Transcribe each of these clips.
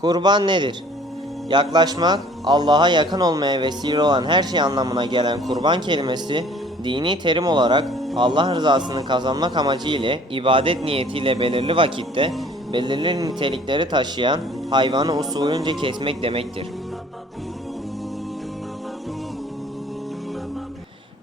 Kurban nedir? Yaklaşmak, Allah'a yakın olmaya vesile olan her şey anlamına gelen kurban kelimesi, dini terim olarak Allah rızasını kazanmak amacı ile ibadet niyetiyle belirli vakitte belirli nitelikleri taşıyan hayvanı usulünce kesmek demektir.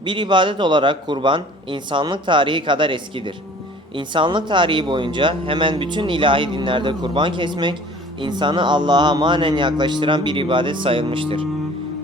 Bir ibadet olarak kurban, insanlık tarihi kadar eskidir. İnsanlık tarihi boyunca hemen bütün ilahi dinlerde kurban kesmek, insanı Allah'a manen yaklaştıran bir ibadet sayılmıştır.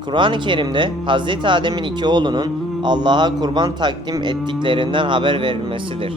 Kur'an-ı Kerim'de Hz. Adem'in iki oğlunun Allah'a kurban takdim ettiklerinden haber verilmesidir.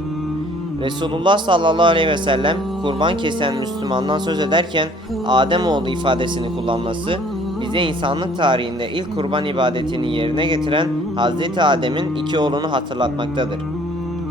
Resulullah sallallahu aleyhi ve sellem kurban kesen Müslümandan söz ederken Ademoğlu ifadesini kullanması bize insanlık tarihinde ilk kurban ibadetini yerine getiren Hazreti Adem'in iki oğlunu hatırlatmaktadır.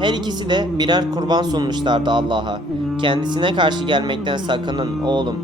Her ikisi de birer kurban sunmuşlardı Allah'a. Kendisine karşı gelmekten sakının oğlum.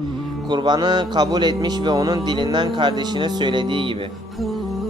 Kurbanı kabul etmiş ve onun dilinden kardeşine söylediği gibi.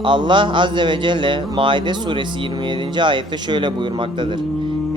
Allah Azze ve Celle Maide suresi 27. ayette şöyle buyurmaktadır.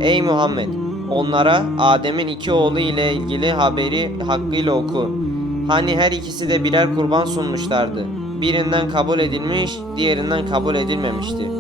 Ey Muhammed! Onlara Adem'in iki oğlu ile ilgili haberi hakkıyla oku. Hani her ikisi de birer kurban sunmuşlardı. Birinden kabul edilmiş, diğerinden kabul edilmemişti.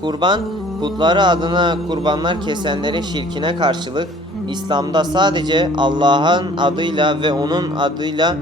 Kurban, putları adına kurbanlar kesenlerin şirkine karşılık İslam'da sadece Allah'ın adıyla ve onun adıyla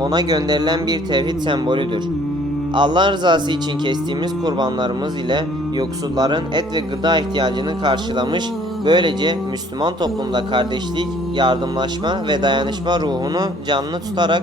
ona gönderilen bir tevhid sembolüdür. Allah rızası için kestiğimiz kurbanlarımız ile yoksulların et ve gıda ihtiyacını karşılamış, böylece Müslüman toplumda kardeşlik, yardımlaşma ve dayanışma ruhunu canlı tutarak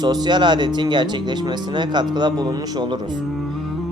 sosyal adetin gerçekleşmesine katkıda bulunmuş oluruz.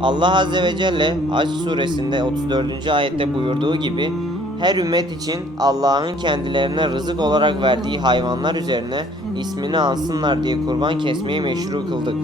Allah Azze ve Celle Hac suresinde 34. ayette buyurduğu gibi her ümmet için Allah'ın kendilerine rızık olarak verdiği hayvanlar üzerine ismini ansınlar diye kurban kesmeyi meşru kıldık.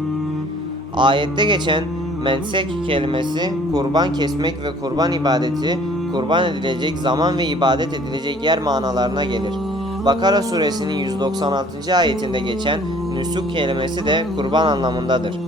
Ayette geçen mensek kelimesi kurban kesmek ve kurban ibadeti kurban edilecek zaman ve ibadet edilecek yer manalarına gelir. Bakara suresinin 196. ayetinde geçen nüsuk kelimesi de kurban anlamındadır.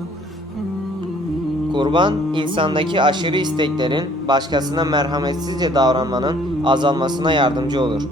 Kurban, insandaki aşırı isteklerin başkasına merhametsizce davranmanın azalmasına yardımcı olur.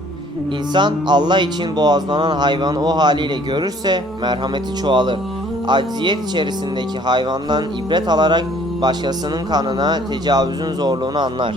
İnsan Allah için boğazlanan hayvanı o haliyle görürse merhameti çoğalır. Acziyet içerisindeki hayvandan ibret alarak başkasının kanına tecavüzün zorluğunu anlar.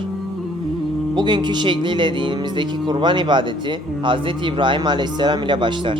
Bugünkü şekliyle dinimizdeki kurban ibadeti Hz. İbrahim aleyhisselam ile başlar.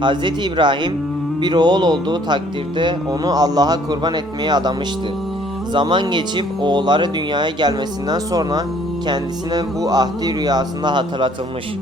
Hz. İbrahim bir oğul olduğu takdirde onu Allah'a kurban etmeye adamıştı. Zaman geçip oğulları dünyaya gelmesinden sonra kendisine bu ahdi rüyasında hatırlatılmış.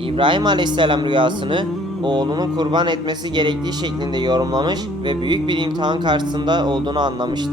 İbrahim Aleyhisselam rüyasını oğlunu kurban etmesi gerektiği şeklinde yorumlamış ve büyük bir imtihan karşısında olduğunu anlamıştı.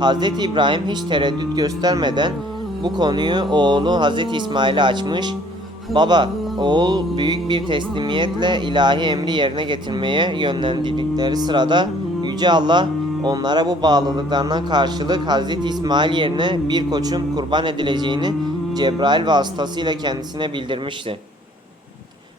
Hz. İbrahim hiç tereddüt göstermeden bu konuyu oğlu Hz. İsmail'e açmış Baba, oğul büyük bir teslimiyetle ilahi emri yerine getirmeye yönlendirdikleri sırada Yüce Allah onlara bu bağlılıklarına karşılık Hz. İsmail yerine bir koçun kurban edileceğini Cebrail vasıtasıyla kendisine bildirmişti.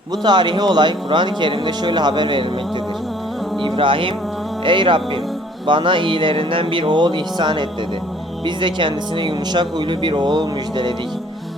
Bu tarihi olay Kur'an-ı Kerim'de şöyle haber verilmektedir. İbrahim, ey Rabbim bana iyilerinden bir oğul ihsan et dedi. Biz de kendisine yumuşak huylu bir oğul müjdeledik.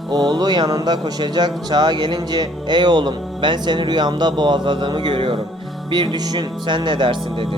Oğlu yanında koşacak çağa gelince ey oğlum ben seni rüyamda boğazladığımı görüyorum. Bir düşün sen ne dersin dedi.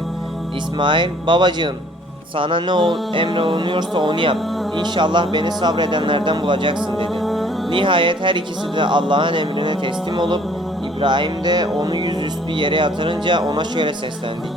İsmail babacığım sana ne ol, emrolunuyorsa onu yap. İnşallah beni sabredenlerden bulacaksın dedi. Nihayet her ikisi de Allah'ın emrine teslim olup İbrahim de onu yüzüstü yere yatırınca ona şöyle seslendik.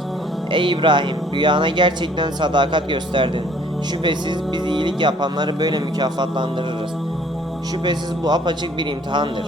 Ey İbrahim rüyana gerçekten sadakat gösterdin. Şüphesiz biz iyilik yapanları böyle mükafatlandırırız. Şüphesiz bu apaçık bir imtihandır.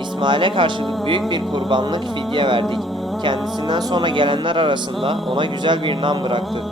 İsmail'e karşılık büyük bir kurbanlık fidye verdik. Kendisinden sonra gelenler arasında ona güzel bir nam bıraktık.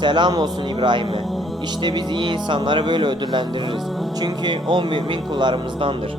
Selam olsun İbrahim'e. İşte biz iyi insanları böyle ödüllendiririz. Çünkü o mümin kullarımızdandır.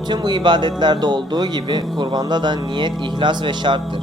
Bütün bu ibadetlerde olduğu gibi kurbanda da niyet, ihlas ve şarttır.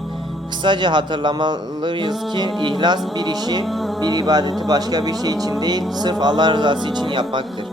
Kısaca hatırlamalıyız ki ihlas bir işi, bir ibadeti başka bir şey için değil, sırf Allah rızası için yapmaktır.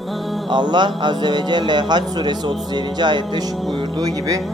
Allah Azze ve Celle Hac suresi 37. ayette şu buyurduğu gibi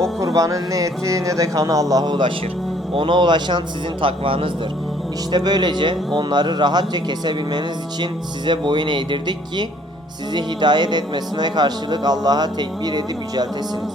o kurbanın ne eti ne de kanı Allah'a ulaşır. Ona ulaşan sizin takvanızdır. İşte böylece onları rahatça kesebilmeniz için size boyun eğdirdik ki sizi hidayet etmesine karşılık Allah'a tekbir edip yüceltesiniz.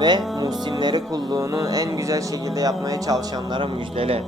ve muhsinleri kulluğunu en güzel şekilde yapmaya çalışanlara müjdele.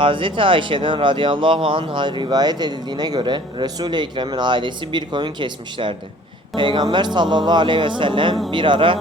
Hz. Ayşe'den radıyallahu anh'a rivayet edildiğine göre Resul-i Ekrem'in ailesi bir koyun kesmişlerdi. Peygamber sallallahu aleyhi ve sellem bir ara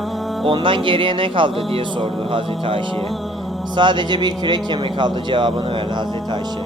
ondan geriye ne kaldı diye sordu Hz. Ayşe'ye. Sadece bir kürek kemik kaldı cevabını verdi Hz. Ayşe.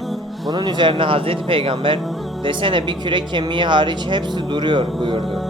Bunun üzerine Hz. Peygamber desene bir kürek kemiği hariç hepsi duruyor buyurdu.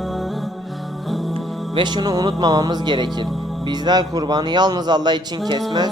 Ve şunu unutmamamız gerekir. Bizler kurbanı yalnız Allah için kesmez,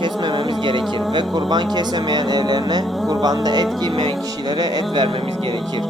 kesmememiz gerekir. Ve kurban kesemeyen evlerine, kurbanda et girmeyen kişilere et vermemiz gerekir.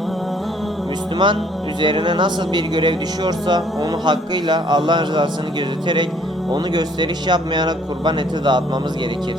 Müslüman üzerine nasıl bir görev düşüyorsa onu hakkıyla Allah rızasını gözeterek onu gösteriş yapmayarak kurban eti dağıtmamız gerekir.